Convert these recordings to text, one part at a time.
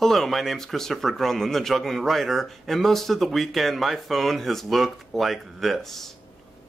Hello, my name's Christopher Gronlund, the juggling writer, and most of the weekend my phone has looked like this.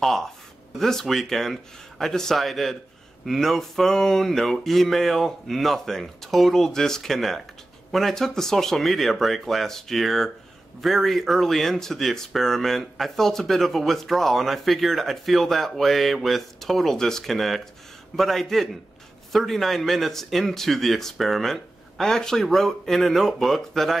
Off. This weekend I decided no phone, no email, nothing. Total disconnect. When I took the social media break last year, very early into the experiment, I felt a bit of a withdrawal and I figured I'd feel that way with total disconnect, but I didn't. 39 minutes into the experiment, I actually wrote in a notebook that I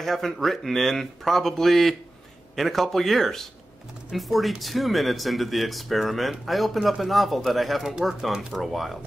haven't written in probably in a couple years. And 42 minutes into the experiment, I opened up a novel that I haven't worked on for a while.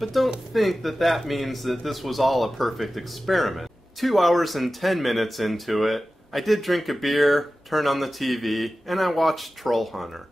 But don't think that that means that this was all a perfect experiment. Two hours and 10 minutes into it, I did drink a beer, turn on the TV, and I watched Troll Hunter.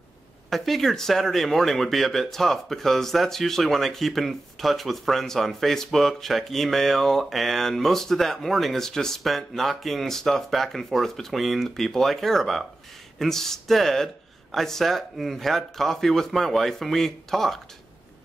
I figured Saturday morning would be a bit tough because that's usually when I keep in touch with friends on Facebook, check email, and most of that morning is just spent knocking stuff back and forth between the people I care about. Instead, I sat and had coffee with my wife and we talked.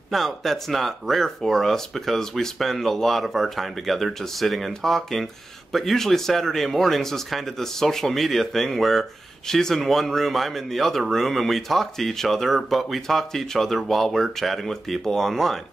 Now, that's not rare for us because we spend a lot of our time together just sitting and talking, but usually Saturday mornings is kind of this social media thing where she's in one room, I'm in the other room, and we talk to each other, but we talk to each other while we're chatting with people online.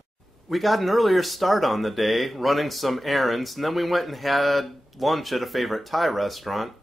We got an earlier start on the day, running some errands, and then we went and had lunch at a favorite Thai restaurant,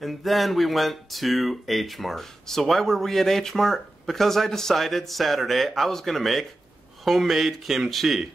and then we went to H Mart. So why were we at H Mart? Because I decided Saturday I was going to make homemade kimchi.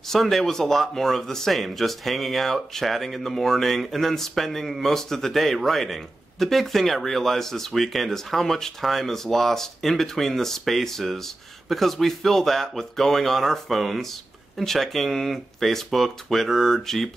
Sunday was a lot more of the same, just hanging out, chatting in the morning, and then spending most of the day writing. The big thing I realized this weekend is how much time is lost in between the spaces because we fill that with going on our phones and checking Facebook, Twitter, G+,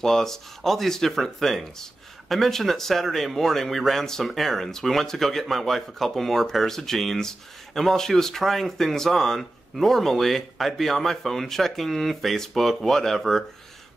all these different things. I mentioned that Saturday morning we ran some errands. We went to go get my wife a couple more pairs of jeans, and while she was trying things on, normally I'd be on my phone checking Facebook, whatever,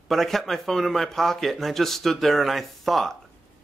but I kept my phone in my pocket and I just stood there and I thought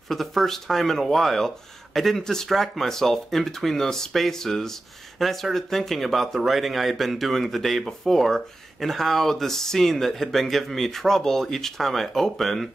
for the first time in a while, I didn't distract myself in between those spaces, and I started thinking about the writing I had been doing the day before, and how the scene that had been giving me trouble each time I open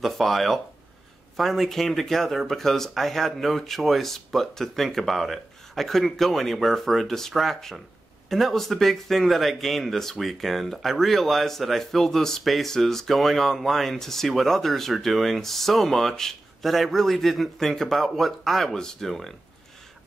the file finally came together because I had no choice but to think about it. I couldn't go anywhere for a distraction. And that was the big thing that I gained this weekend. I realized that I filled those spaces going online to see what others are doing so much that I really didn't think about what I was doing.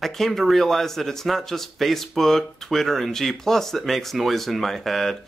I came to realize that it's not just Facebook, Twitter, and G Plus that makes noise in my head.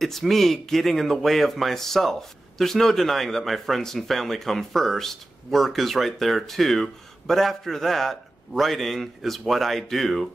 It's me getting in the way of myself. There's no denying that my friends and family come first. Work is right there too. But after that, writing is what I do.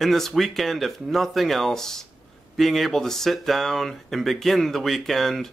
And this weekend, if nothing else, being able to sit down and begin the weekend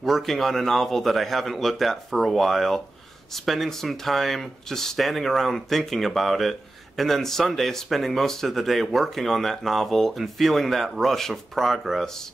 working on a novel that I haven't looked at for a while spending some time just standing around thinking about it, and then Sunday spending most of the day working on that novel and feeling that rush of progress.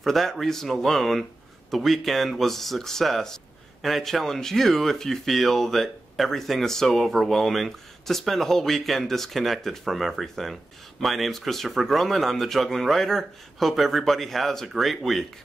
For that reason alone, the weekend was a success, and I challenge you, if you feel that everything is so overwhelming, to spend a whole weekend disconnected from everything. My name's Christopher Gronlund, I'm the Juggling Writer. Hope everybody has a great week.